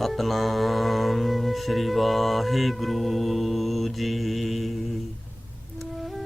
ਸਤਨਾਮ ਸ਼੍ਰੀ ਵਾਹਿਗੁਰੂ ਜੀ।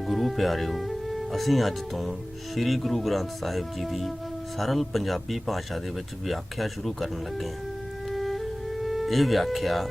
ਗੁਰੂ ਪਿਆਰਿਓ, ਅਸੀਂ ਅੱਜ ਤੋਂ ਸ਼੍ਰੀ ਗੁਰੂ ਗ੍ਰੰਥ ਸਾਹਿਬ ਜੀ ਦੀ ਸਰਲ ਪੰਜਾਬੀ ਭਾਸ਼ਾ ਦੇ ਵਿੱਚ ਵਿਆਖਿਆ ਸ਼ੁਰੂ ਕਰਨ ਲੱਗੇ ਹਾਂ। ਇਹ ਵਿਆਖਿਆ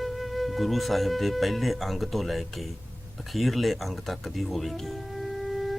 ਗੁਰੂ ਸਾਹਿਬ ਦੇ ਪਹਿਲੇ ਅੰਗ ਤੋਂ ਲੈ ਕੇ ਅਖੀਰਲੇ ਅੰਗ ਤੱਕ ਦੀ ਹੋਵੇਗੀ।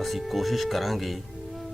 ਅਸੀਂ ਕੋਸ਼ਿਸ਼ ਕਰਾਂਗੇ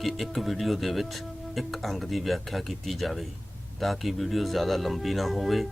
ਕਿ ਇੱਕ ਵੀਡੀਓ ਦੇ ਵਿੱਚ ਇੱਕ ਅੰਗ ਦੀ ਵਿਆਖਿਆ ਕੀਤੀ ਜਾਵੇ, ਤਾਂ ਕਿ ਵੀਡੀਓ ਜ਼ਿਆਦਾ ਲੰਬੀ ਨਾ ਹੋਵੇ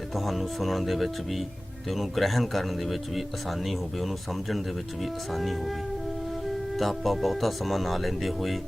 ਤੇ ਤੁਹਾਨੂੰ ਸੁਣਨ ਦੇ ਵਿੱਚ ਵੀ ਤੇ ਉਹਨੂੰ ਗ੍ਰਹਿਣ ਕਰਨ ਦੇ ਵਿੱਚ ਵੀ ਆਸਾਨੀ ਹੋਵੇ, ਉਹਨੂੰ ਸਮਝਣ ਦੇ ਵਿੱਚ ਵੀ ਆਸਾਨੀ ਹੋਵੇ। ਤਾਂ ਆਪਾਂ ਬਹੁਤਾ ਸਮਾਂ ਨਾ ਲੈਂਦੇ ਹੋਏ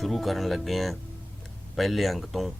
ਸ਼ੁਰੂ ਕਰਨ ਲੱਗੇ ਆਂ ਪਹਿਲੇ ਅੰਗ ਤੋਂ।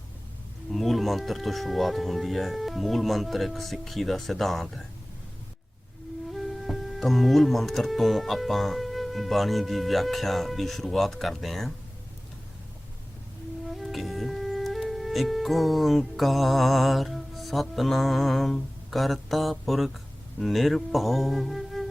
ਮੂਲ ਮੰਤਰ ਤੋਂ ਸ਼ੁਰੂਆਤ ਹੁੰਦੀ ਹੈ। ਮੂਲ ਮੰਤਰ ਇੱਕ ਸਿੱਖੀ ਦਾ ਸਿਧਾਂਤ ਹੈ। ਤਾਂ ਮੂਲ ਮੰਤਰ ਤੋਂ ਆਪਾਂ ਬਾਣੀ ਦੀ ਵਿਆਖਿਆ ਦੀ ਸ਼ੁਰੂਆਤ ਕਰਦੇ ਹਾਂ ਕਿ ਇੱਕ ਓੰਕਾਰ ਸਤਨਾਮ ਕਰਤਾ ਪੁਰਖ ਨਿਰਭਉ,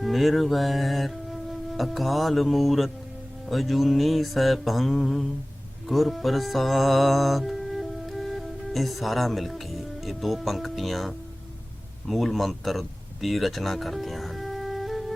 ਨਿਰਵੈਰ, ਅਕਾਲ ਮੂਰਤ ਅਜੂਨੀ ਸੈਭੰ ਗੁਰ ਪ੍ਰਸਾਦ ਇਹ ਸਾਰਾ ਮਿਲ ਕੇ ਇਹ ਦੋ ਪੰਕਤੀਆਂ ਮੂਲ ਮੰਤਰ ਦੀ ਰਚਨਾ ਕਰਦੀਆਂ ਹਨ।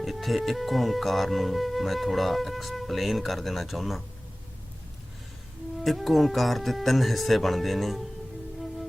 ਇੱਥੇ ਇੱਕ ਓੰਕਾਰ ਨੂੰ ਮੈਂ ਥੋੜਾ ਐਕਸਪਲੇਨ ਕਰ ਦੇਣਾ ਚਾਹੁੰਦਾ। ਇੱਕ ਓੰਕਾਰ ਦੇ ਤਿੰਨ ਹਿੱਸੇ ਬਣਦੇ ਨੇ।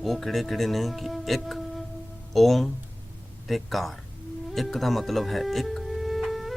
ਉਹ ਕਿਹੜੇ ਕਿਹੜੇ ਨੇ ਕਿ ਇੱਕ ਓਮ ਤੇ ਕਾਰ। ਇੱਕ ਦਾ ਮਤਲਬ ਹੈ ਇੱਕ।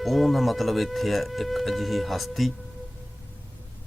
ਓਮ ਦਾ ਮਤਲਬ ਇੱਥੇ ਹੈ ਇੱਕ ਅਜਿਹੀ ਹਸਤੀ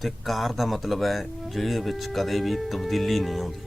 ਤੇ ਕਾਰ ਦਾ ਮਤਲਬ ਹੈ ਜਿਹਦੇ ਵਿੱਚ ਕਦੇ ਵੀ ਤਬਦੀਲੀ ਨਹੀਂ ਆਉਂਦੀ।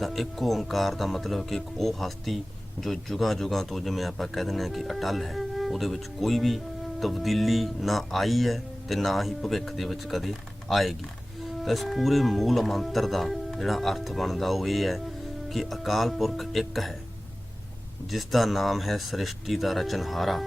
ਤਾਂ ਇੱਕ ਓੰਕਾਰ ਦਾ ਮਤਲਬ ਕਿ ਇੱਕ ਉਹ ਹਸਤੀ ਜੋ ਜੁਗਾਂ ਜੁਗਾਂ ਤੋਂ ਜਿਵੇਂ ਆਪਾਂ ਕਹਿ ਦਿੰਦੇ ਹਾਂ ਕਿ ਅਟਲ ਹੈ, ਉਹਦੇ ਵਿੱਚ ਕੋਈ ਵੀ ਤਬਦੀਲੀ ਨਾ ਆਈ ਹੈ ਤੇ ਨਾ ਹੀ ਭਵਿੱਖ ਦੇ ਵਿੱਚ ਕਦੇ ਆਏਗੀ। ਤਾਂ ਇਸ ਪੂਰੇ ਮੂਲ ਮੰਤਰ ਦਾ ਜਿਹੜਾ ਅਰਥ ਬਣਦਾ ਉਹ ਇਹ ਹੈ ਕਿ ਅਕਾਲ ਪੁਰਖ ਇੱਕ ਹੈ, ਜਿਸ ਦਾ ਨਾਮ ਹੈ ਸ੍ਰਿਸ਼ਟੀ ਦਾ ਰਚਨਹਾਰਾ,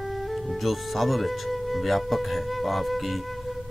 ਜੋ ਸਭ ਵਿੱਚ ਵਿਆਪਕ ਹੈ, ਭਾਵ ਕਿ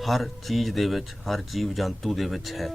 ਹਰ ਚੀਜ਼ ਦੇ ਵਿੱਚ, ਹਰ ਜੀਵ ਜੰਤੂ ਦੇ ਵਿੱਚ ਹੈ।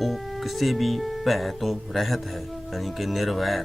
ਉਹ ਕਿਸੇ ਵੀ ਭੈ ਤੋਂ ਰਹਿਤ ਹੈ, ਯਾਨੀ ਕਿ ਨਿਰਵੈਰ।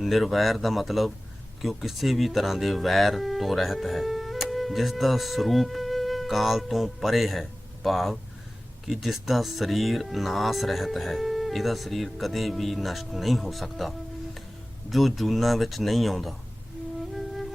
ਨਿਰਵੈਰ ਦਾ ਮਤਲਬ ਕਿ ਉਹ ਕਿਸੇ ਵੀ ਤਰ੍ਹਾਂ ਦੇ ਵੈਰ ਤੋਂ ਰਹਿਤ ਹੈ, ਜਿਸ ਦਾ ਸਰੂਪ ਕਾਲ ਤੋਂ ਪਰੇ ਹੈ, ਭਾਵ ਕਿ ਜਿਸ ਦਾ ਸਰੀਰ ਨਾਸ ਰਹਿਤ ਹੈ। ਇਹਦਾ ਸਰੀਰ ਕਦੇ ਵੀ ਨਸ਼ਟ ਨਹੀਂ ਹੋ ਸਕਦਾ, ਜੋ ਜੂਨਾ ਵਿੱਚ ਨਹੀਂ ਆਉਂਦਾ,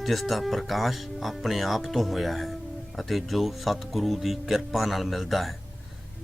ਜਿਸ ਦਾ ਪ੍ਰਕਾਸ਼ ਆਪਣੇ ਆਪ ਤੋਂ ਹੋਇਆ ਹੈ ਅਤੇ ਜੋ ਸਤਿਗੁਰੂ ਦੀ ਕਿਰਪਾ ਨਾਲ ਮਿਲਦਾ ਹੈ,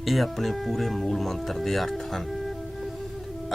ਇਹ ਆਪਣੇ ਪੂਰੇ ਮੂਲ ਮੰਤਰ ਦੇ ਅਰਥ ਹਨ।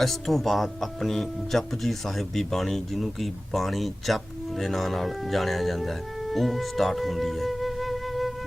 ਇਸ ਤੋਂ ਬਾਅਦ ਆਪਣੀ ਜਪਜੀ ਸਾਹਿਬ ਦੀ ਬਾਣੀ, ਜਿਹਨੂੰ ਕਿ ਬਾਣੀ ਜਪ ਦੇ ਨਾਂ ਨਾਲ ਜਾਣਿਆ ਜਾਂਦਾ ਹੈ, ਉਹ ਸਟਾਰਟ ਹੁੰਦੀ ਹੈ।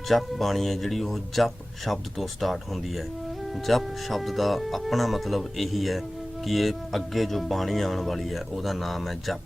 ਜਪ ਬਾਣੀ ਹੈ ਜਿਹੜੀ ਉਹ ਜਪ ਸ਼ਬਦ ਤੋਂ ਸਟਾਰਟ ਹੁੰਦੀ ਹੈ। ਜਪ ਸ਼ਬਦ ਦਾ ਆਪਣਾ ਮਤਲਬ ਇਹੀ ਹੈ ਕਿ ਇਹ ਅੱਗੇ ਜੋ ਬਾਣੀ ਆਉਣ ਵਾਲੀ ਹੈ, ਉਹਦਾ ਨਾਮ ਹੈ ਜਪ।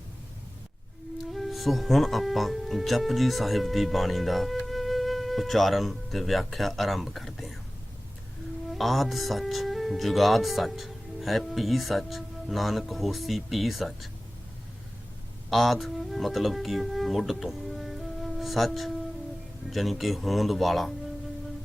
ਸੋ ਹੁਣ ਆਪਾਂ ਜਪ ਜੀ ਸਾਹਿਬ ਦੀ ਬਾਣੀ ਦਾ ਉਚਾਰਨ ਤੇ ਵਿਆਖਿਆ ਆਰੰਭ ਕਰਦੇ ਹਾਂ। ਆਦ ਸੱਚ, ਜੁਗਾਦ ਸੱਚ, ਹੈ ਭੀ ਸੱਚ, ਨਾਨਕ ਹੋਸੀ ਭੀ ਸੱਚ। ਆਦ ਮਤਲਬ ਕਿ ਮੁੱਢ ਤੋਂ। ਸੱਚ ਜਾਣੀ ਕਿ ਹੋਂਦ ਵਾਲਾ,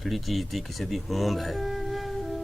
ਜਿਹੜੀ ਚੀਜ਼ ਦੀ ਕਿਸੇ ਦੀ ਹੋਂਦ ਹੈ।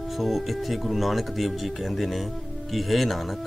ਸੋ ਇੱਥੇ ਗੁਰੂ ਨਾਨਕ ਦੇਵ ਜੀ ਕਹਿੰਦੇ ਨੇ ਕਿ हे ਨਾਨਕ,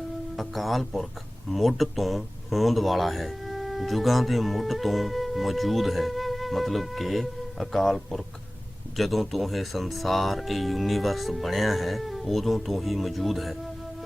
ਅਕਾਲ ਪੁਰਖ, ਮੁੱਢ ਤੋਂ ਹੋਂਦ ਵਾਲਾ ਹੈ, ਜੁਗਾਂ ਦੇ ਮੁੱਢ ਤੋਂ ਮੌਜੂਦ ਹੈ। ਮਤਲਬ ਕਿ ਅਕਾਲ ਪੁਰਖ, ਜਦੋਂ ਤੋਂ ਇਹ ਸੰਸਾਰ, ਇਹ ਯੂਨੀਵਰਸ ਬਣਿਆ ਹੈ, ਉਦੋਂ ਤੋਂ ਹੀ ਮੌਜੂਦ ਹੈ।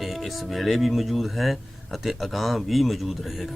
ਇਹ ਇਸ ਵੇਲੇ ਵੀ ਮੌਜੂਦ ਹੈ ਅਤੇ ਅਗਾਹ ਵੀ ਮੌਜੂਦ ਰਹੇਗਾ।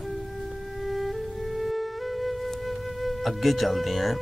ਅੱਗੇ ਚੱਲਦੇ ਆਂ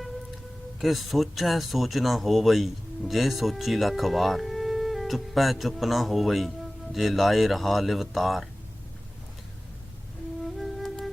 ਕਿ ਸੋਚੈ ਸੋਚ ਨਾ ਹੋਵਈ, ਜੇ ਸੋਚੀ ਲੱਖ ਵਾਰ। ਚੁੱਪੈ ਚੁੱਪ ਨਾ ਹੋਵਈ, ਜੇ ਲਾਏ ਰਹਾ ਲਿਵਤਾਰ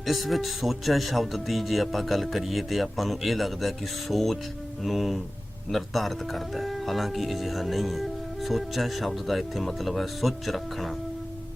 ਇਸ ਵਿੱਚ ਸੋਚੈ ਸ਼ਬਦ ਦੀ ਜੇ ਆਪਾਂ ਗੱਲ ਕਰੀਏ ਤੇ ਆਪਾਂ ਨੂੰ ਇਹ ਲੱਗਦਾ ਕਿ ਸੋਚ ਨੂੰ ਨਿਰਧਾਰਤ ਕਰਦਾ ਹੈ। ਹਾਲਾਂਕਿ ਅਜਿਹਾ ਨਹੀਂ ਹੈ। ਸੋਚੈ ਸ਼ਬਦ ਦਾ ਇੱਥੇ ਮਤਲਬ ਹੈ ਸੁੱਚ ਰੱਖਣਾ।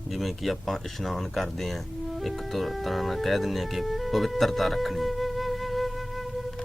ਜਿਵੇਂ ਕਿ ਆਪਾਂ ਇਸ਼ਨਾਨ ਕਰਦੇ ਆਂ ਇੱਕ ਤਰ੍ਹਾਂ ਨਾਲ ਕਹਿ ਦਿੰਦੇ ਆ ਕਿ ਪਵਿੱਤਰਤਾ ਰੱਖਣੀ।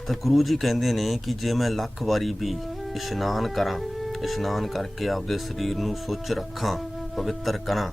ਤਾਂ ਗੁਰੂ ਜੀ ਕਹਿੰਦੇ ਨੇ ਕਿ ਜੇ ਮੈਂ ਲੱਖ ਵਾਰੀ ਵੀ ਇਸ਼ਨਾਨ ਕਰਾਂ ਇਸ਼ਨਾਨ ਕਰਕੇ ਆਪਦੇ ਸਰੀਰ ਨੂੰ ਸੁੱਚ ਰੱਖਾਂ, ਪਵਿੱਤਰ ਕਰਾਂ,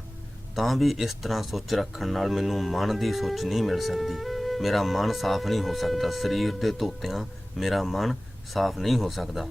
ਤਾਂ ਵੀ ਇਸ ਤਰ੍ਹਾਂ ਸੁੱਚ ਰੱਖਣ ਨਾਲ ਮੈਨੂੰ ਮਨ ਦੀ ਸੁੱਚ ਨਹੀਂ ਮਿਲ ਸਕਦੀ। ਮੇਰਾ ਮਨ ਸਾਫ਼ ਨਹੀਂ ਹੋ ਸਕਦਾ। ਸਰੀਰ ਦੇ ਧੋਤਿਆਂ ਮੇਰਾ ਮਨ ਸਾਫ਼ ਨਹੀਂ ਹੋ ਸਕਦਾ।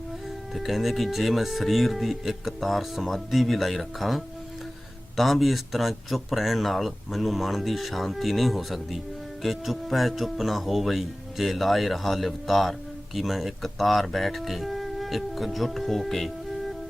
ਤੇ ਕਹਿੰਦੇ ਕਿ ਜੇ ਮੈਂ ਸਰੀਰ ਦੀ ਇੱਕ ਤਾਰ ਸਮਾਧੀ ਵੀ ਲਾਈ ਰੱਖਾਂ, ਤਾਂ ਵੀ ਇਸ ਤਰ੍ਹਾਂ ਚੁੱਪ ਰਹਿਣ ਨਾਲ ਮੈਨੂੰ ਮਨ ਦੀ ਸ਼ਾਂਤੀ ਨਹੀਂ ਹੋ ਸਕਦੀ। ਕਿ ਚੁੱਪ ਹੈ, ਚੁੱਪ ਨਾ ਹੋਵਈ, ਜੇ ਲਾਏ ਰਹਾ ਲਿਵਤਾਰ, ਕਿ ਮੈਂ ਇੱਕ ਤਾਰ ਬੈਠ ਕੇ, ਇੱਕ ਜੁਟ ਹੋ ਕੇ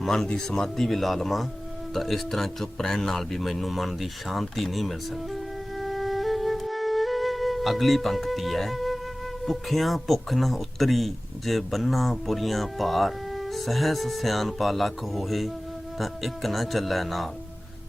ਮਨ ਦੀ ਸਮਾਧੀ ਵੀ ਲਾ ਲਵਾਂ, ਤਾਂ ਇਸ ਤਰ੍ਹਾਂ ਚੁੱਪ ਰਹਿਣ ਨਾਲ ਵੀ ਮੈਨੂੰ ਮਨ ਦੀ ਸ਼ਾਂਤੀ ਨਹੀਂ ਮਿਲ ਸਕਦੀ। ਅਗਲੀ ਪੰਕਤੀ ਹੈ, ਭੁੱਖਿਆਂ ਭੁੱਖ ਨਾ ਉਤਰੀ, ਜੇ ਬੰਨਾ ਪੁਰੀਆਂ ਭਾਰ, ਸਹਿਸ ਸਿਆਨਪਾ ਲੱਖ ਹੋਏ ਤਾਂ ਇੱਕ ਨਾ ਚੱਲੈ ਨਾਲ,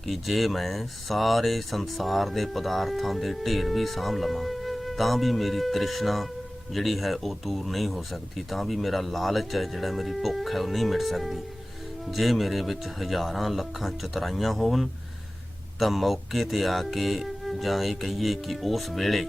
ਕਿ ਜੇ ਮੈਂ ਸਾਰੇ ਸੰਸਾਰ ਦੇ ਪਦਾਰਥਾਂ ਦੇ ਢੇਰ ਵੀ ਸਾਂਭ ਲਵਾਂ, ਤਾਂ ਵੀ ਮੇਰੀ ਤ੍ਰਿਸ਼ਨਾ ਜਿਹੜੀ ਹੈ ਉਹ ਦੂਰ ਨਹੀਂ ਹੋ ਸਕਦੀ, ਤਾਂ ਵੀ ਮੇਰਾ ਲਾਲਚ ਹੈ ਜਿਹੜਾ ਮੇਰੀ ਭੁੱਖ ਹੈ ਉਹ ਨਹੀਂ ਮਿਟ ਸਕਦੀ। ਜੇ ਮੇਰੇ ਵਿੱਚ ਹਜ਼ਾਰਾਂ ਲੱਖਾਂ ਚਤਰਾਈਆਂ ਹੋਣ ਤਾਂ ਮੌਕੇ ਤੇ ਆ ਕੇ ਜਾਂ ਇਹ ਕਹੀਏ ਕਿ ਉਸ ਵੇਲੇ,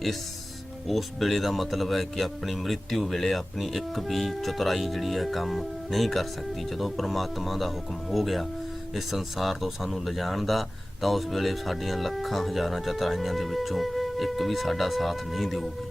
ਇਸ, ਉਸ ਵੇਲੇ ਦਾ ਮਤਲਬ ਹੈ ਕਿ ਆਪਣੀ ਮ੍ਰਿਤਿੂ ਵੇਲੇ ਆਪਣੀ ਇੱਕ ਵੀ ਚਤੁਰਾਈ ਜਿਹੜੀ ਹੈ ਕੰਮ ਨਹੀਂ ਕਰ ਸਕਦੀ। ਜਦੋਂ ਪ੍ਰਮਾਤਮਾ ਦਾ ਹੁਕਮ ਹੋ ਗਿਆ ਇਸ ਸੰਸਾਰ ਤੋਂ ਸਾਨੂੰ ਲਿਜਾਣ ਦਾ, ਤਾਂ ਉਸ ਵੇਲੇ ਸਾਡੀਆਂ ਲੱਖਾਂ ਹਜ਼ਾਰਾਂ ਚਤਰਾਈਆਂ ਦੇ ਵਿੱਚੋਂ ਇੱਕ ਵੀ ਸਾਡਾ ਸਾਥ ਨਹੀਂ ਦੇਊਗੀ।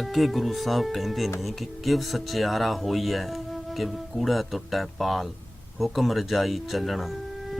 ਅੱਗੇ ਗੁਰੂ ਸਾਹਿਬ ਕਹਿੰਦੇ ਨੇ ਕਿ ਕਿਵ ਸਚਿਆਰਾ ਹੋਈ ਹੈ ਕਿਵ ਕੂੜਾ ਟੁੱਟੈ ਪਾਲ, ਹੁਕਮ ਰਜਾਈ ਚੱਲਣਾ,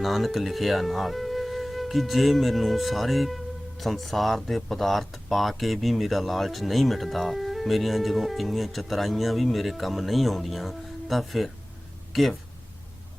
ਨਾਨਕ ਲਿਖਿਆ ਨਾਲ, ਕਿ ਜੇ ਮੈਨੂੰ ਸਾਰੇ ਸੰਸਾਰ ਦੇ ਪਦਾਰਥ ਪਾ ਕੇ ਵੀ ਮੇਰਾ ਲਾਲਚ ਨਹੀਂ ਮਿਟਦਾ, ਮੇਰੀਆਂ ਜਦੋਂ ਇੰਨੀਆਂ ਚਤਰਾਈਆਂ ਵੀ ਮੇਰੇ ਕੰਮ ਨਹੀਂ ਆਉਂਦੀਆਂ, ਤਾਂ ਫਿਰ ਕਿਵ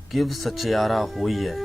ਕਿਵ ਸਚਿਆਰਾ ਹੋਈ ਹੈ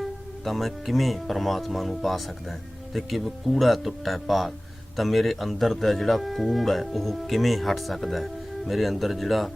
ਤਾਂ ਮੈਂ ਕਿਵੇਂ ਪਰਮਾਤਮਾ ਨੂੰ ਪਾ ਸਕਦਾ, ਤੇ ਕਿਵ ਕੂੜਾ ਟੁੱਟੈ ਪਾਲ। ਤਾਂ ਮੇਰੇ ਅੰਦਰ ਦਾ ਜਿਹੜਾ ਕੂੜ ਹੈ, ਉਹ ਕਿਵੇਂ ਹਟ ਸਕਦਾ ਹੈ? ਮੇਰੇ ਅੰਦਰ ਜਿਹੜਾ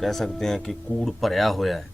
ਕਹਿ ਸਕਦੇ ਹਾਂ ਕਿ ਕੂੜ ਭਰਿਆ ਹੋਇਆ ਹੈ,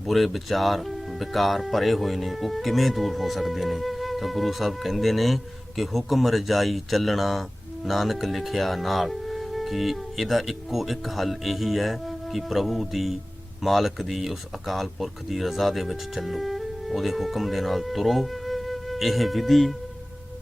ਬੁਰੇ ਵਿਚਾਰ, ਵਿਕਾਰ ਭਰੇ ਹੋਏ ਨੇ, ਉਹ ਕਿਵੇਂ ਦੂਰ ਹੋ ਸਕਦੇ ਨੇ? ਤਾਂ ਗੁਰੂ ਸਾਹਿਬ ਕਹਿੰਦੇ ਨੇ ਕਿ ਹੁਕਮ ਰਜਾਈ ਚੱਲਣਾ ਨਾਨਕ ਲਿਖਿਆ ਨਾਲ, ਕਿ ਇਹਦਾ ਇੱਕੋ ਇੱਕ ਹੱਲ ਇਹੀ ਹੈ ਕਿ ਪ੍ਰਭੂ ਦੀ, ਮਾਲਕ ਦੀ, ਉਸ ਅਕਾਲ ਪੁਰਖ ਦੀ ਰਜ਼ਾ ਦੇ ਵਿੱਚ ਚੱਲੋ। ਉਹਦੇ ਹੁਕਮ ਦੇ ਨਾਲ ਤੁਰੋ। ਇਹ ਵਿਧੀ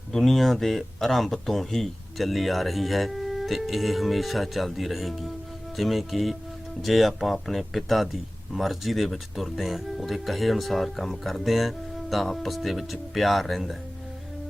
ਦੁਨੀਆ ਦੇ ਆਰੰਭ ਤੋਂ ਹੀ ਚੱਲੀ ਆ ਰਹੀ ਹੈ ਤੇ ਇਹ ਹਮੇਸ਼ਾ ਚੱਲਦੀ ਰਹੇਗੀ। ਜਿਵੇਂ ਕਿ ਜੇ ਆਪਾਂ ਆਪਣੇ ਪਿਤਾ ਦੀ ਮਰਜ਼ੀ ਦੇ ਵਿੱਚ ਤੁਰਦੇ ਆਂ ਉਹਦੇ ਕਹੇ ਅਨੁਸਾਰ ਕੰਮ ਕਰਦੇ ਆਂ ਤਾਂ ਆਪਸ ਦੇ ਵਿੱਚ ਪਿਆਰ ਰਹਿੰਦਾ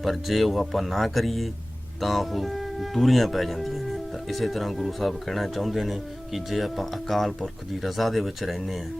ਪਰ ਜੇ ਉਹ ਆਪਾਂ ਨਾ ਕਰੀਏ, ਤਾਂ ਉਹ ਦੂਰੀਆਂ ਪੈ ਜਾਂਦੀਆਂ ਨੇ। ਤਾਂ ਇਸੇ ਤਰ੍ਹਾਂ ਗੁਰੂ ਸਾਹਿਬ ਕਹਿਣਾ ਚਾਹੁੰਦੇ ਨੇ ਕਿ ਜੇ ਆਪਾਂ ਅਕਾਲ ਪੁਰਖ ਦੀ ਰਜ਼ਾ ਦੇ ਵਿੱਚ ਰਹਿੰਦੇ ਆਂ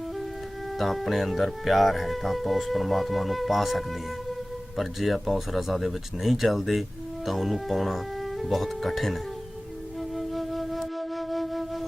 ਤਾਂ ਆਪਣੇ ਅੰਦਰ ਪਿਆਰ ਹੈ, ਤਾਂ ਆਪਾਂ ਉਸ ਪਰਮਾਤਮਾ ਨੂੰ ਪਾ ਸਕਦੇ ਹਾਂ। ਪਰ ਜੇ ਆਪਾਂ ਉਸ ਰਜ਼ਾ ਦੇ ਵਿੱਚ ਨਹੀਂ ਚੱਲਦੇ, ਤਾਂ ਉਹਨੂੰ ਪਾਉਣਾ ਬਹੁਤ ਕਠਿਨ ਹੈ।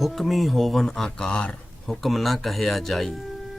ਹੁਕਮੀ ਹੋਵਨ ਆਕਾਰ, ਹੁਕਮ ਨਾ ਕਹਿਆ ਜਾਈ।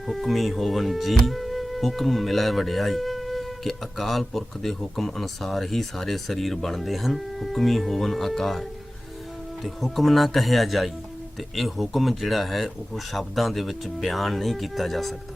ਹੁਕਮੀ ਹੋਵਨ ਜੀ, ਹੁਕਮ ਮਿਲੈ ਵਡਿਆਈ। ਕਿ ਅਕਾਲ ਪੁਰਖ ਦੇ ਹੁਕਮ ਅਨੁਸਾਰ ਹੀ ਸਾਰੇ ਸਰੀਰ ਬਣਦੇ ਹਨ, ਹੁਕਮੀ ਹੋਵਨ ਆਕਾਰ। ਤੇ ਹੁਕਮ ਨਾ ਕਹਿਆ ਜਾਈ, ਤੇ ਇਹ ਹੁਕਮ ਜਿਹੜਾ ਹੈ, ਉਹ ਸ਼ਬਦਾਂ ਦੇ ਵਿੱਚ ਬਿਆਨ ਨਹੀਂ ਕੀਤਾ ਜਾ ਸਕਦਾ।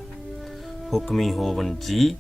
ਹੁਕਮੀ ਹੋਵਨ ਜੀ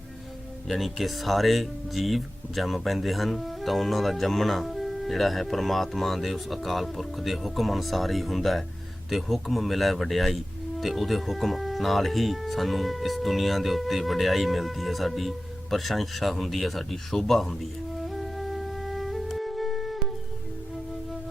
ਯਾਨੀ ਕਿ ਸਾਰੇ ਜੀਵ ਜੰਮ ਪੈਂਦੇ ਹਨ, ਤਾਂ ਉਹਨਾਂ ਦਾ ਜੰਮਣਾ ਜਿਹੜਾ ਹੈ ਪ੍ਰਮਾਤਮਾ ਦੇ ਉਸ ਅਕਾਲ ਪੁਰਖ ਦੇ ਹੁਕਮ ਅਨੁਸਾਰ ਹੀ ਹੁੰਦਾ ਹੈ ਤੇ ਹੁਕਮ ਮਿਲੈ ਵਡਿਆਈ ਤੇ ਉਹਦੇ ਹੁਕਮ ਨਾਲ ਹੀ ਸਾਨੂੰ ਇਸ ਦੁਨੀਆ ਦੇ ਉੱਤੇ ਵਡਿਆਈ ਮਿਲਦੀ ਹੈ, ਸਾਡੀ ਪ੍ਰਸ਼ੰਸਾ ਹੁੰਦੀ ਹੈ, ਸਾਡੀ ਸ਼ੋਭਾ ਹੁੰਦੀ ਹੈ।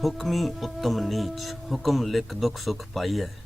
ਹੁਕਮੀ ਉੱਤਮ ਨੀਚ, ਹੁਕਮ ਲਿਖ ਦੁਖ ਸੁਖ ਹੈ।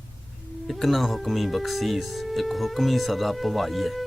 ਇਕ ਨਾ ਹੁਕਮੀ ਬਖਸ਼ੀਸ, ਇੱਕ ਹੁਕਮੀ ਸਦਾ ਭਵਾਈ ਹੈ।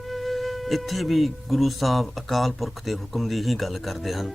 ਇੱਥੇ ਵੀ ਗੁਰੂ ਸਾਹਿਬ ਅਕਾਲ ਪੁਰਖ ਦੇ ਹੁਕਮ ਦੀ ਹੀ ਗੱਲ ਕਰਦੇ ਹਨ।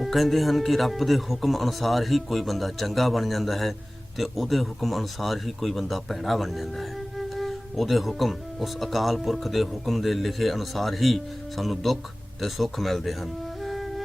ਉਹ ਕਹਿੰਦੇ ਹਨ ਕਿ ਰੱਬ ਦੇ ਹੁਕਮ ਅਨੁਸਾਰ ਹੀ ਕੋਈ ਬੰਦਾ ਚੰਗਾ ਬਣ ਜਾਂਦਾ ਹੈ ਤੇ ਉਹਦੇ ਹੁਕਮ ਅਨੁਸਾਰ ਹੀ ਕੋਈ ਬੰਦਾ ਭੈੜਾ ਬਣ ਜਾਂਦਾ ਹੈ। ਉਹਦੇ ਹੁਕਮ, ਉਸ ਅਕਾਲ ਪੁਰਖ ਦੇ ਹੁਕਮ ਦੇ ਲਿਖੇ ਅਨੁਸਾਰ ਹੀ ਸਾਨੂੰ ਦੁੱਖ ਤੇ ਸੁੱਖ ਮਿਲਦੇ ਹਨ।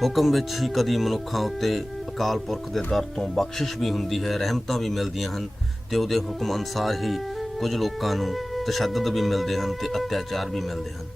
ਹੁਕਮ ਵਿੱਚ ਹੀ ਕਦੀ ਮਨੁੱਖਾਂ ਉੱਤੇ ਅਕਾਲ ਪੁਰਖ ਦੇ ਦਰ ਤੋਂ ਬਖਸ਼ਿਸ਼ ਵੀ ਹੁੰਦੀ ਹੈ, ਰਹਿਮਤਾਂ ਵੀ ਮਿਲਦੀਆਂ ਹਨ ਤੇ ਉਹਦੇ ਹੁਕਮ ਅਨੁਸਾਰ ਹੀ ਕੁਝ ਲੋਕਾਂ ਨੂੰ ਤਸ਼ੱਦਦ ਵੀ ਮਿਲਦੇ ਹਨ ਤੇ ਅਤਿਆਚਾਰ ਵੀ ਮਿਲਦੇ ਹਨ।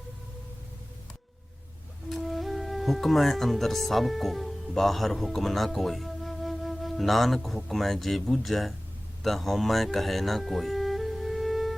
ਹੁਕਮ ਹੈ ਅੰਦਰ ਸਭ ਕੋ, ਬਾਹਰ ਹੁਕਮ ਨਾ ਕੋਏ ਨਾਨਕ ਹੁਕਮ ਹੈ ਜੇ ਬੁੱਝੈ, ਤਾਂ ਹਉਮੈ ਕਹੇ ਨਾ ਕੋਈ।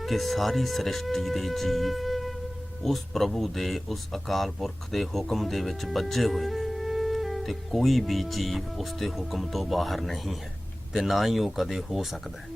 ਕਿ ਸਾਰੀ ਸ੍ਰਿਸ਼ਟੀ ਦੇ ਜੀਵ, ਉਸ ਪ੍ਰਭੂ ਦੇ, ਉਸ ਅਕਾਲ ਪੁਰਖ ਦੇ ਹੁਕਮ ਦੇ ਵਿੱਚ ਬੱਝੇ ਹੋਏ ਨੇ। ਤੇ ਕੋਈ ਵੀ ਜੀਵ ਉਸ ਦੇ ਹੁਕਮ ਤੋਂ ਬਾਹਰ ਨਹੀਂ ਹੈ, ਤੇ ਨਾ ਹੀ ਉਹ ਕਦੇ ਹੋ ਸਕਦਾ ਹੈ।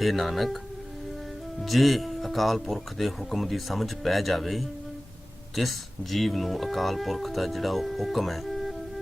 हे ਨਾਨਕ, ਜੇ ਅਕਾਲ ਪੁਰਖ ਦੇ ਹੁਕਮ ਦੀ ਸਮਝ ਪੈ ਜਾਵੇ ਜਿਸ ਜੀਵ ਨੂੰ ਅਕਾਲ ਪੁਰਖ ਦਾ ਜਿਹੜਾ ਉਹ ਹੁਕਮ ਹੈ,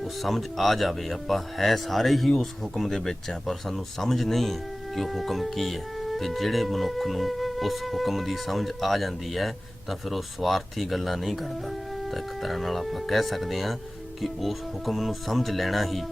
ਉਹ ਸਮਝ ਆ ਜਾਵੇ, ਆਪਾਂ ਹੈ ਸਾਰੇ ਹੀ ਉਸ ਹੁਕਮ ਦੇ ਵਿੱਚ ਹੈ, ਪਰ ਸਾਨੂੰ ਸਮਝ ਨਹੀਂ ਹੈ ਕਿ ਉਹ ਹੁਕਮ ਕੀ ਹੈ। ਤੇ ਜਿਹੜੇ ਮਨੁੱਖ ਨੂੰ ਉਸ ਹੁਕਮ ਦੀ ਸਮਝ ਆ ਜਾਂਦੀ ਹੈ, ਤਾਂ ਫਿਰ ਉਹ ਸਵਾਰਥੀ ਗੱਲਾਂ ਨਹੀਂ ਕਰਦਾ। ਤਾਂ ਇੱਕ ਤਰ੍ਹਾਂ ਨਾਲ ਆਪਾਂ ਕਹਿ ਸਕਦੇ ਹਾਂ ਕਿ ਉਸ ਹੁਕਮ ਨੂੰ ਸਮਝ ਲੈਣਾ ਹੀ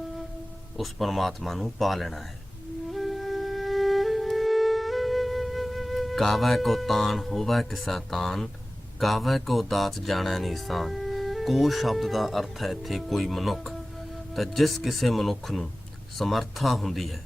ਉਸ ਪਰਮਾਤਮਾ ਨੂੰ ਪਾ ਲੈਣਾ ਹੈ। ਕਾਵੈ ਕੋ ਤਾਨ ਹੋਵੈ ਕਿਸਾ ਤਾਨ ਕਾਵੈ ਕੋ ਦਾਤ ਜਾਣੈ ਨੀਸਾਨ। ਕੋ ਸ਼ਬਦ ਦਾ ਅਰਥ ਹੈ ਇੱਥੇ ਕੋਈ ਮਨੁੱਖ। ਤਾਂ ਜਿਸ ਕਿਸੇ ਮਨੁੱਖ ਨੂੰ ਸਮਰੱਥਾ ਹੁੰਦੀ ਹੈ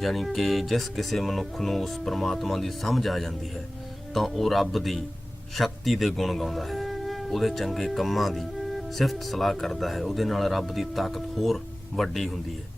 ਯਾਨੀ ਕਿ ਜਿਸ ਕਿਸੇ ਮਨੁੱਖ ਨੂੰ ਉਸ ਪ੍ਰਮਾਤਮਾ ਦੀ ਸਮਝ ਆ ਜਾਂਦੀ ਹੈ, ਤਾਂ ਉਹ ਰੱਬ ਦੀ ਸ਼ਕਤੀ ਦੇ ਗੁਣ ਗਾਉਂਦਾ ਹੈ। ਉਹਦੇ ਚੰਗੇ ਕੰਮਾਂ ਦੀ ਸਿਫਤ ਸਲਾਹ ਕਰਦਾ ਹੈ। ਉਹਦੇ ਨਾਲ ਰੱਬ ਦੀ ਤਾਕਤ ਹੋਰ ਵੱਡੀ ਹੁੰਦੀ ਹੈ।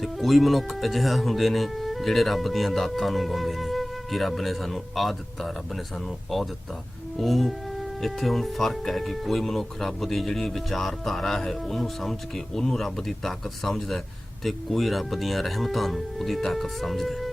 ਤੇ ਕੋਈ ਮਨੁੱਖ ਅਜਿਹਾ ਹੁੰਦੇ ਨੇ ਜਿਹੜੇ ਰੱਬ ਦੀਆਂ ਦਾਤਾਂ ਨੂੰ ਗਾਉਂਦੇ ਨੇ ਕਿ ਰੱਬ ਨੇ ਸਾਨੂੰ ਆ ਦਿੱਤਾ, ਰੱਬ ਨੇ ਸਾਨੂੰ ਉਹ ਦਿੱਤਾ। ਉਹ ਇੱਥੇ ਹੁਣ ਫ਼ਰਕ ਹੈ ਕਿ ਕੋਈ ਮਨੁੱਖ ਰੱਬ ਦੀ ਜਿਹੜੀ ਵਿਚਾਰਧਾਰਾ ਹੈ, ਉਹਨੂੰ ਸਮਝ ਕੇ ਉਹਨੂੰ ਰੱਬ ਦੀ ਤਾਕਤ ਸਮਝਦਾ ਹੈ ਤੇ ਕੋਈ ਰੱਬ ਦੀਆਂ ਰਹਿਮਤਾਂ ਨੂੰ ਉਹਦੀ ਤਾਕਤ ਸਮਝਦਾ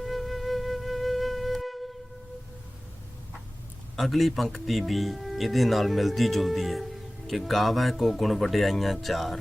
ਅਗਲੀ ਪੰਕਤੀ ਵੀ ਇਹਦੇ ਨਾਲ ਮਿਲਦੀ ਜੁਲਦੀ ਹੈ ਕਿ ਗਾਵੈ ਕੋ ਗੁਣ ਵਡਿਆਈਆਂ ਚਾਰ,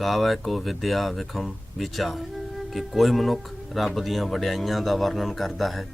ਗਾਵੈ ਕੋ ਵਿਦਿਆ ਵਿਖਮ ਵਿਚਾਰ, ਕਿ ਕੋਈ ਮਨੁੱਖ ਰੱਬ ਦੀਆਂ ਵਡਿਆਈਆਂ ਦਾ ਵਰਣਨ ਕਰਦਾ ਹੈ,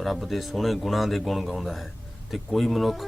ਰੱਬ ਦੇ ਸੋਹਣੇ ਗੁਣਾਂ ਦੇ ਗੁਣ ਗਾਉਂਦਾ ਹੈ ਤੇ ਕੋਈ ਮਨੁੱਖ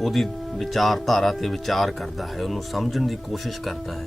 ਉਹਦੀ ਵਿਚਾਰਧਾਰਾ ਤੇ ਵਿਚਾਰ ਕਰਦਾ ਹੈ, ਉਹਨੂੰ ਸਮਝਣ ਦੀ ਕੋਸ਼ਿਸ਼ ਕਰਦਾ ਹੈ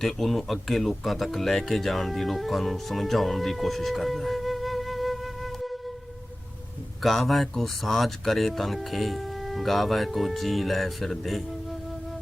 ਤੇ ਉਹਨੂੰ ਅੱਗੇ ਲੋਕਾਂ ਤੱਕ ਲੈ ਕੇ ਜਾਣ ਦੀ, ਲੋਕਾਂ ਨੂੰ ਸਮਝਾਉਣ ਦੀ ਕੋਸ਼ਿਸ਼ ਕਰਦਾ ਹੈ। ਗਾਵੈ ਕੋ ਸਾਜ ਕਰੇ ਤਨਖੇ ਗਾਵੈ ਕੋ ਜੀ ਲੈ ਫਿਰ ਦੇ।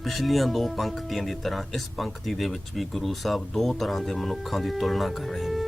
ਪਿਛਲੀਆਂ ਦੋ ਪੰਕਤੀਆਂ ਦੀ ਤਰ੍ਹਾਂ ਇਸ ਪੰਕਤੀ ਦੇ ਵਿੱਚ ਵੀ ਗੁਰੂ ਸਾਹਿਬ ਦੋ ਤਰ੍ਹਾਂ ਦੇ ਮਨੁੱਖਾਂ ਦੀ ਤੁਲਨਾ ਕਰ ਰਹੇ ਨੇ।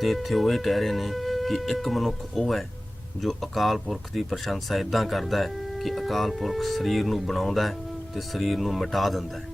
ਤੇ ਇੱਥੇ ਉਹ ਇਹ ਕਹਿ ਰਹੇ ਨੇ ਕਿ ਇੱਕ ਮਨੁੱਖ ਉਹ ਹੈ ਜੋ ਅਕਾਲ ਪੁਰਖ ਦੀ ਪ੍ਰਸ਼ੰਸਾ ਇਦਾਂ ਕਰਦਾ ਹੈ ਕਿ ਅਕਾਲ ਪੁਰਖ ਸਰੀਰ ਨੂੰ ਬਣਾਉਂਦਾ ਹੈ ਤੇ ਸਰੀਰ ਨੂੰ ਮਿਟਾ ਦਿੰਦਾ ਹੈ।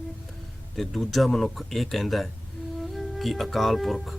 ਤੇ ਦੂਜਾ ਮਨੁੱਖ ਇਹ ਕਹਿੰਦਾ ਹੈ ਕਿ ਅਕਾਲ ਪੁਰਖ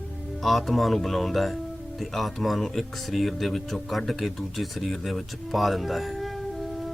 ਆਤਮਾ ਨੂੰ ਬਣਾਉਂਦਾ ਹੈ ਤੇ ਆਤਮਾ ਨੂੰ ਇੱਕ ਸਰੀਰ ਦੇ ਵਿੱਚੋਂ ਕੱਢ ਕੇ ਦੂਜੇ ਸਰੀਰ ਦੇ ਵਿੱਚ ਪਾ ਦਿੰਦਾ ਹੈ।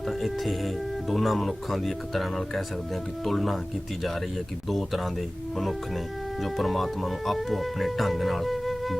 ਤਾਂ ਇੱਥੇ ਇਹ ਦੋਨਾਂ ਮਨੁੱਖਾਂ ਦੀ ਇੱਕ ਤਰ੍ਹਾਂ ਨਾਲ ਕਹਿ ਸਕਦੇ ਹਾਂ ਕਿ ਤੁਲਨਾ ਕੀਤੀ ਜਾ ਰਹੀ ਹੈ ਕਿ ਦੋ ਤਰ੍ਹਾਂ ਦੇ ਮਨੁੱਖ ਨੇ ਜੋ ਪਰਮਾਤਮਾ ਨੂੰ ਆਪੋ ਆਪਣੇ ਢੰਗ ਨਾਲ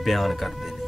ਬਿਆਨ ਕਰਦੇ ਨੇ।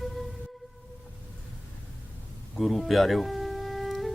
ਗੁਰੂ ਪਿਆਰਿਓ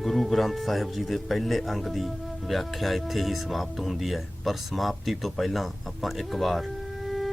ਗੁਰੂ ਗ੍ਰੰਥ ਸਾਹਿਬ ਜੀ ਦੇ ਪਹਿਲੇ ਅੰਗ ਦੀ ਵਿਆਖਿਆ ਇੱਥੇ ਹੀ ਸਮਾਪਤ ਹੁੰਦੀ ਹੈ। ਪਰ ਸਮਾਪਤੀ ਤੋਂ ਪਹਿਲਾਂ ਆਪਾਂ ਇੱਕ ਵਾਰ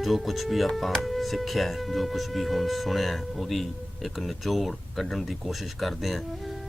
ਜੋ ਕੁਝ ਵੀ ਆਪਾਂ ਸਿੱਖਿਆ ਹੈ, ਜੋ ਕੁਝ ਵੀ ਹੁਣ ਸੁਣਿਆ ਹੈ, ਉਹਦੀ ਇੱਕ ਨਿਚੋੜ ਕੱਢਣ ਦੀ ਕੋਸ਼ਿਸ਼ ਕਰਦੇ ਹਾਂ।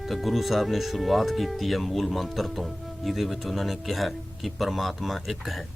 ਤਾਂ ਗੁਰੂ ਸਾਹਿਬ ਨੇ ਸ਼ੁਰੂਆਤ ਕੀਤੀ ਹੈ ਮੂਲ ਮੰਤਰ ਤੋਂ, ਜਿਹਦੇ ਵਿੱਚ ਉਹਨਾਂ ਨੇ ਕਿਹਾ ਕਿ ਪਰਮਾਤਮਾ ਇੱਕ ਹੈ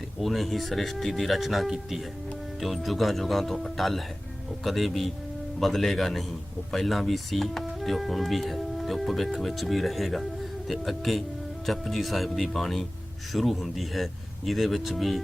ਤੇ ਉਹਨੇ ਹੀ ਸ੍ਰਿਸ਼ਟੀ ਦੀ ਰਚਨਾ ਕੀਤੀ ਹੈ, ਜੋ ਜੁਗਾਂ ਜੁਗਾਂ ਤੋਂ ਅਟਲ ਹੈ। ਉਹ ਕਦੇ ਵੀ ਬਦਲੇਗਾ ਨਹੀਂ। ਉਹ ਪਹਿਲਾਂ ਵੀ ਸੀ ਤੇ ਉਹ ਹੁਣ ਵੀ ਹੈ। ਤੇ ਉਹ ਭਵਿੱਖ ਵਿੱਚ ਵੀ ਰਹੇਗਾ। ਤੇ ਅੱਗੇ ਜਪਜੀ ਸਾਹਿਬ ਦੀ ਬਾਣੀ ਸ਼ੁਰੂ ਹੁੰਦੀ ਹੈ, ਜਿਹਦੇ ਵਿੱਚ ਵੀ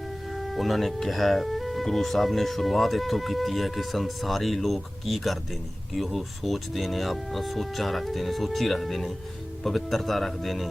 ਉਹਨਾਂ ਨੇ ਕਿਹਾ, ਗੁਰੂ ਸਾਹਿਬ ਨੇ ਸ਼ੁਰੂਆਤ ਇੱਥੋਂ ਕੀਤੀ ਹੈ ਕਿ ਸੰਸਾਰੀ ਲੋਕ ਕੀ ਕਰਦੇ ਨੇ, ਕਿ ਉਹ ਸੋਚਦੇ ਨੇ, ਆਪ ਸੋਚਾਂ ਰੱਖਦੇ ਨੇ, ਸੋਚੀ ਰੱਖਦੇ ਨੇ, ਪਵਿੱਤਰਤਾ ਰੱਖਦੇ ਨੇ,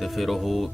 ਤੇ ਫਿਰ ਉਹ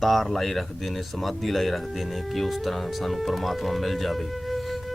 ਤਾਰ ਲਾਈ ਰੱਖਦੇ ਨੇ, ਸਮਾਧੀ ਲਾਈ ਰੱਖਦੇ ਨੇ ਕਿ ਉਸ ਤਰ੍ਹਾਂ ਸਾਨੂੰ ਪਰਮਾਤਮਾ ਮਿਲ ਜਾਵੇ।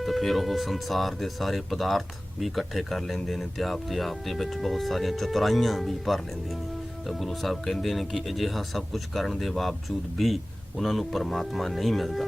ਤਾਂ ਫਿਰ ਉਹ ਸੰਸਾਰ ਦੇ ਸਾਰੇ ਪਦਾਰਥ ਵੀ ਇਕੱਠੇ ਕਰ ਲੈਂਦੇ ਨੇ ਤੇ ਆਪ ਦੇ ਆਪ ਦੇ ਵਿੱਚ ਬਹੁਤ ਸਾਰੀਆਂ ਚਤੁਰਾਈਆਂ ਵੀ ਭਰ ਲੈਂਦੇ ਨੇ। ਤਾਂ ਗੁਰੂ ਸਾਹਿਬ ਕਹਿੰਦੇ ਨੇ ਕਿ ਅਜਿਹਾ ਸਭ ਕੁਝ ਕਰਨ ਦੇ ਬਾਵਜੂਦ ਵੀ ਉਹਨਾਂ ਨੂੰ ਪਰਮਾਤਮਾ ਨਹੀਂ ਮਿਲਦਾ।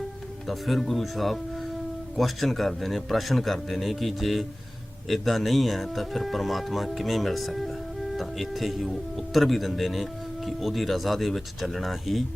ਤਾਂ ਫਿਰ ਗੁਰੂ ਸਾਹਿਬ ਕੁਐਸਚਨ ਕਰਦੇ ਨੇ, ਪ੍ਰਸ਼ਨ ਕਰਦੇ ਨੇ ਕਿ ਜੇ ਇਦਾਂ ਨਹੀਂ ਹੈ ਤਾਂ ਫਿਰ ਪਰਮਾਤਮਾ ਕਿਵੇਂ ਮਿਲ ਸਕਦਾ? ਤਾਂ ਇੱਥੇ ਹੀ ਉਹ ਉੱਤਰ ਵੀ ਦਿੰਦੇ ਨੇ ਕਿ ਉਹਦੀ ਰਜ਼ਾ ਦੇ ਵਿੱਚ ਚੱਲਣਾ ਹੀ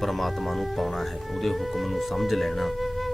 ਪਰਮਾਤਮਾ ਨੂੰ ਪਾਉਣਾ ਹੈ, ਉਹਦੇ ਹੁਕਮ ਨੂੰ ਸਮਝ ਲੈਣਾ,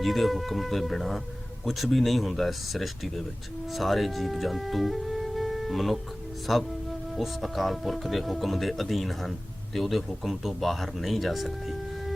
ਜਿਹਦੇ ਹੁਕਮ ਤੋਂ ਬਿਨਾ ਕੁਝ ਵੀ ਨਹੀਂ ਹੁੰਦਾ ਇਸ ਸ੍ਰਿਸ਼ਟੀ ਦੇ ਵਿੱਚ। ਸਾਰੇ ਜੀਵ ਜੰਤੂ, ਮਨੁੱਖ ਸਭ ਉਸ ਅਕਾਲ ਪੁਰਖ ਦੇ ਹੁਕਮ ਦੇ ਅਧੀਨ ਹਨ ਤੇ ਉਹਦੇ ਹੁਕਮ ਤੋਂ ਬਾਹਰ ਨਹੀਂ ਜਾ ਸਕਦੇ।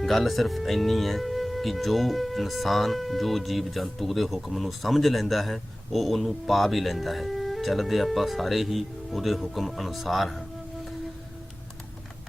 ਗੱਲ ਸਿਰਫ ਇੰਨੀ ਹੈ ਕਿ ਜੋ ਇਨਸਾਨ, ਜੋ ਜੀਵ ਜੰਤੂ ਉਹਦੇ ਹੁਕਮ ਨੂੰ ਸਮਝ ਲੈਂਦਾ ਹੈ, ਉਹ ਉਹਨੂੰ ਪਾ ਵੀ ਲੈਂਦਾ ਹੈ। ਚੱਲਦੇ ਆਪਾਂ ਸਾਰੇ ਹੀ ਉਹਦੇ ਹੁਕਮ ਅਨੁਸਾਰ ਹਾਂ।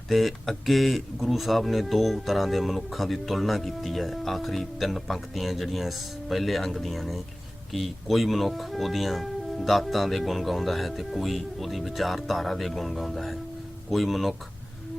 ਤੇ ਅੱਗੇ ਗੁਰੂ ਸਾਹਿਬ ਨੇ ਦੋ ਤਰ੍ਹਾਂ ਦੇ ਮਨੁੱਖਾਂ ਦੀ ਤੁਲਨਾ ਕੀਤੀ ਹੈ। ਆਖਰੀ ਤਿੰਨ ਪੰਕਤੀਆਂ ਜਿਹੜੀਆਂ ਇਸ ਪਹਿਲੇ ਅੰਗ ਦੀਆਂ ਨੇ ਕਿ ਕੋਈ ਮਨੁੱਖ ਉਹਦੀਆਂ ਦਾਤਾਂ ਦੇ ਗੁਣ ਗਾਉਂਦਾ ਹੈ ਤੇ ਕੋਈ ਉਹਦੀ ਵਿਚਾਰਧਾਰਾ ਦੇ ਗੁਣ ਗਾਉਂਦਾ ਹੈ। ਕੋਈ ਮਨੁੱਖ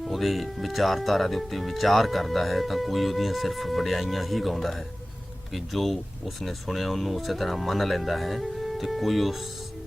ਉਹਦੇ ਵਿਚਾਰਧਾਰਾ ਦੇ ਉੱਤੇ ਵਿਚਾਰ ਕਰਦਾ ਹੈ ਤਾਂ ਕੋਈ ਉਹਦੀਆਂ ਸਿਰਫ ਵਡਿਆਈਆਂ ਹੀ ਗਾਉਂਦਾ ਹੈ। ਕਿ ਜੋ ਉਸਨੇ ਸੁਣਿਆ ਉਹਨੂੰ ਉਸੇ ਤਰ੍ਹਾਂ ਮੰਨ ਲੈਂਦਾ ਹੈ ਤੇ ਕੋਈ ਉਸ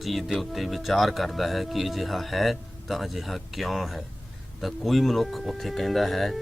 ਚੀਜ਼ ਦੇ ਉੱਤੇ ਵਿਚਾਰ ਕਰਦਾ ਹੈ ਕਿ ਅਜਿਹਾ ਹੈ ਤਾਂ ਅਜਿਹਾ ਕਿਉਂ ਹੈ। ਤਾਂ ਕੋਈ ਮਨੁੱਖ ਉੱਥੇ ਕਹਿੰਦਾ ਹੈ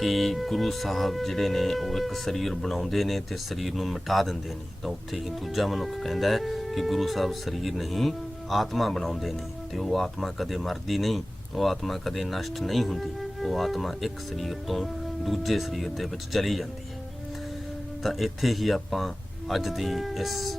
ਕਿ ਗੁਰੂ ਸਾਹਿਬ ਜਿਹੜੇ ਨੇ ਉਹ ਇੱਕ ਸਰੀਰ ਬਣਾਉਂਦੇ ਨੇ ਤੇ ਸਰੀਰ ਨੂੰ ਮਿਟਾ ਦਿੰਦੇ ਨੇ। ਤਾਂ ਉੱਥੇ ਹੀ ਦੂਜਾ ਮਨੁੱਖ ਕਹਿੰਦਾ ਹੈ ਕਿ ਗੁਰੂ ਸਾਹਿਬ ਸਰੀਰ ਨਹੀਂ, ਆਤਮਾ ਬਣਾਉਂਦੇ ਨੇ ਤੇ ਉਹ ਆਤਮਾ ਕਦੇ ਮਰਦੀ ਨਹੀਂ, ਉਹ ਆਤਮਾ ਕਦੇ ਨਸ਼ਟ ਨਹੀਂ ਹੁੰਦੀ, ਉਹ ਆਤਮਾ ਇੱਕ ਸਰੀਰ ਤੋਂ ਦੂਜੇ ਸਰੀਰ ਦੇ ਵਿੱਚ ਚਲੀ ਜਾਂਦੀ ਹੈ। ਤਾਂ ਇੱਥੇ ਹੀ ਆਪਾਂ ਅੱਜ ਦੀ ਇਸ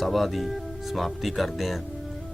ਸਭਾ ਦੀ ਸਮਾਪਤੀ ਕਰਦੇ ਹਾਂ।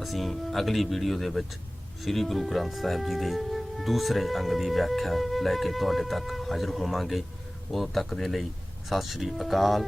ਅਸੀਂ ਅਗਲੀ ਵੀਡੀਓ ਦੇ ਵਿੱਚ ਸ੍ਰੀ ਗੁਰੂ ਗ੍ਰੰਥ ਸਾਹਿਬ ਜੀ ਦੇ ਦੂਸਰੇ ਅੰਗ ਦੀ ਵਿਆਖਿਆ ਲੈ ਕੇ ਤੁਹਾਡੇ ਤੱਕ ਹਾਜ਼ਰ ਹੋਵਾਂਗੇ। ਉਦੋਂ ਤੱਕ ਦੇ ਲਈ ਸਤਿ ਸ੍ਰੀ ਅਕਾਲ।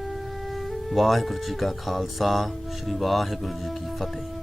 ਵਾਹਿਗੁਰੂ ਜੀ ਕਾ ਖਾਲਸਾ, ਸ੍ਰੀ ਵਾਹਿਗੁਰੂ ਜੀ ਕੀ ਫਤਿਹ।